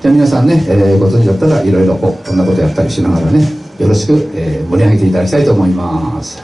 じゃあ皆さんね、えーご存知だったらいろいろこんなことやったりしながらねよろしく、えー盛り上げていただきたいと思います。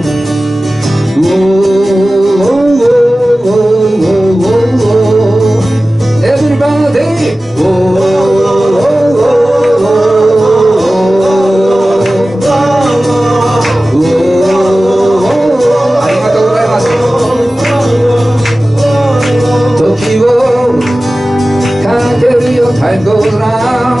time goes round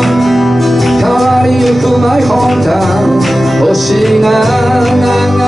変わりゆく my hometown 星が流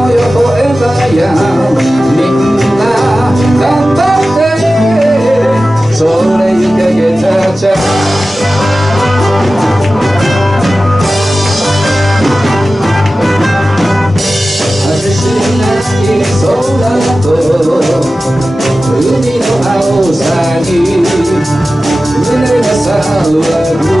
Oh,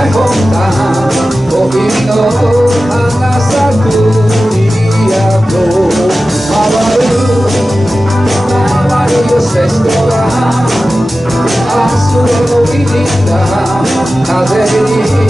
しない本だ恋の花咲くやと回る回るよセストが明日へのビリだ風に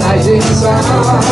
rising sun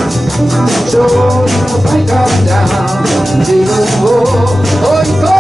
Show me up down. Even more Oh, oh, oh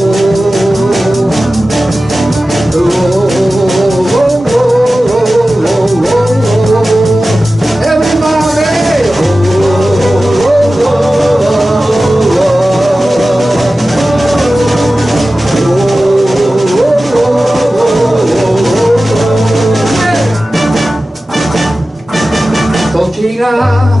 時が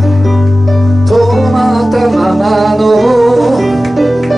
止まったままの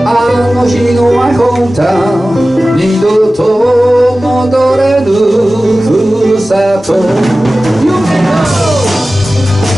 あの日のマイホンタウン二度と戻れぬふるさと。夢の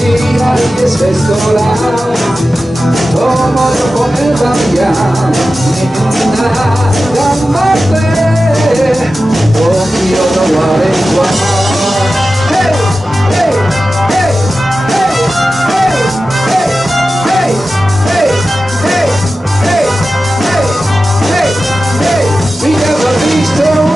未来へスペストラ友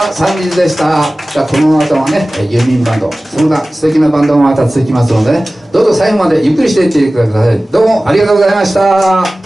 さあ3人でした。じゃあこの後はねえユーミンバンド。そんな素敵なバンドもまた続きますのでねどうぞ最後までゆっくりしていってください。どうもありがとうございました。